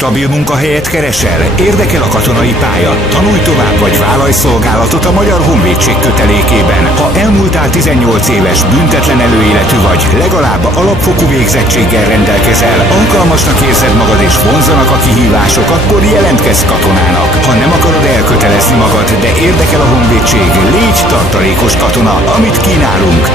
Stabil munkahelyet keresel? Érdekel a katonai pálya? Tanulj tovább vagy vállalj szolgálatot a Magyar Honvédség kötelékében. Ha elmúltál 18 éves, büntetlen előéletű vagy, legalább alapfokú végzettséggel rendelkezel, alkalmasnak érzed magad és vonzanak a kihívások, akkor jelentkezz katonának. Ha nem akarod elkötelezni magad, de érdekel a honvédség, légy tartalékos katona, amit kínálunk.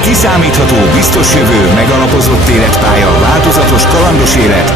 Kiszámítható, biztos jövő, megalapozott életpálya.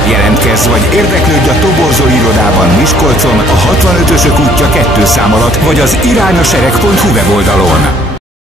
Jelentkezz vagy érdeklődj a toborzó irodában Miskolcon, a 65-ösök útja 2 szám alatt, vagy az irányasereg.hu weboldalon.